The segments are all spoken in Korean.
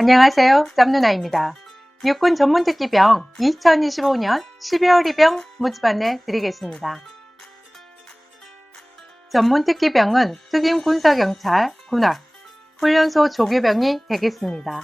안녕하세요. 짬누나입니다. 육군 전문특기병 2025년 12월이병 모집 안내 드리겠습니다. 전문특기병은 특임군사경찰, 군악, 훈련소 조교병이 되겠습니다.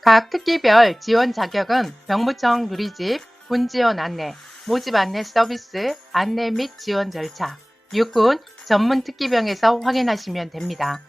각 특기별 지원 자격은 병무청 누리집, 군지원 안내, 모집 안내 서비스, 안내 및 지원 절차, 육군 전문특기병에서 확인하시면 됩니다.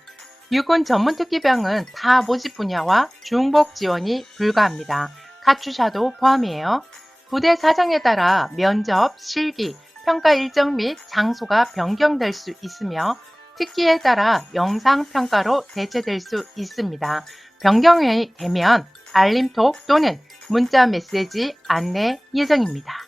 육군 전문특기병은 타 모집 분야와 중복 지원이 불가합니다. 카투샤도 포함이에요. 부대 사정에 따라 면접, 실기, 평가 일정 및 장소가 변경될 수 있으며 특기에 따라 영상 평가로 대체될 수 있습니다. 변경이 되면 알림톡 또는 문자 메시지 안내 예정입니다.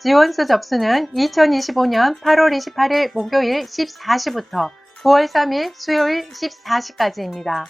지원서 접수는 2025년 8월 28일 목요일 14시부터 9월 3일 수요일 14시까지입니다.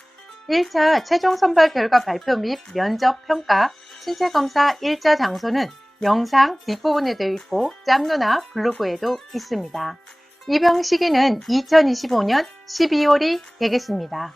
1차 최종 선발 결과 발표 및 면접 평가, 신체 검사 1차 장소는 영상 뒷부분에 되어 있고 짬누나 블로그에도 있습니다. 입영 시기는 2025년 12월이 되겠습니다.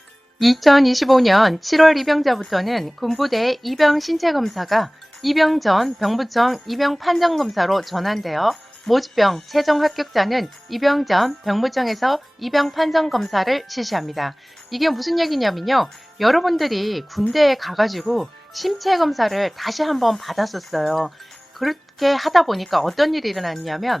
2025년 7월 입영자부터는 군부대 입영 신체 검사가 입영 전 병무청 입영 판정 검사로 전환되어 모집병 최종 합격자는 입영 전 병무청에서 입영 판정 검사를 실시합니다. 이게 무슨 얘기냐면요. 여러분들이 군대에 가가지고 심체 검사를 다시 한번 받았었어요. 그렇게 하다 보니까 어떤 일이 일어났냐면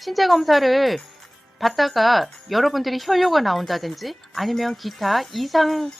신체 검사를 받다가 여러분들이 혈뇨가 나온다든지 아니면 기타 이상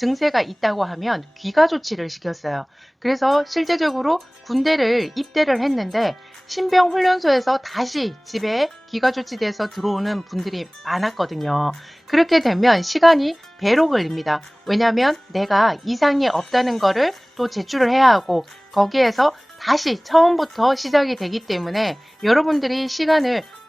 증세가 있다고 하면 귀가 조치를 시켰어요. 그래서 실제적으로 군대를 입대를 했는데 신병 훈련소에서 다시 집에 귀가 조치돼서 들어오는 분들이 많았거든요. 그렇게 되면 시간이 배로 걸립니다. 왜냐하면 내가 이상이 없다는 거를 또 제출을 해야 하고 거기에서 다시 처음부터 시작이 되기 때문에 여러분들이 시간을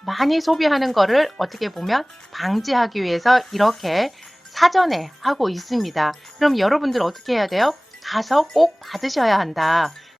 많이 소비하는 거를 어떻게 보면 방지하기 위해서 이렇게 사전에 하고 있습니다. 그럼 여러분들 어떻게 해야 돼요? 가서 꼭 받으셔야 한다.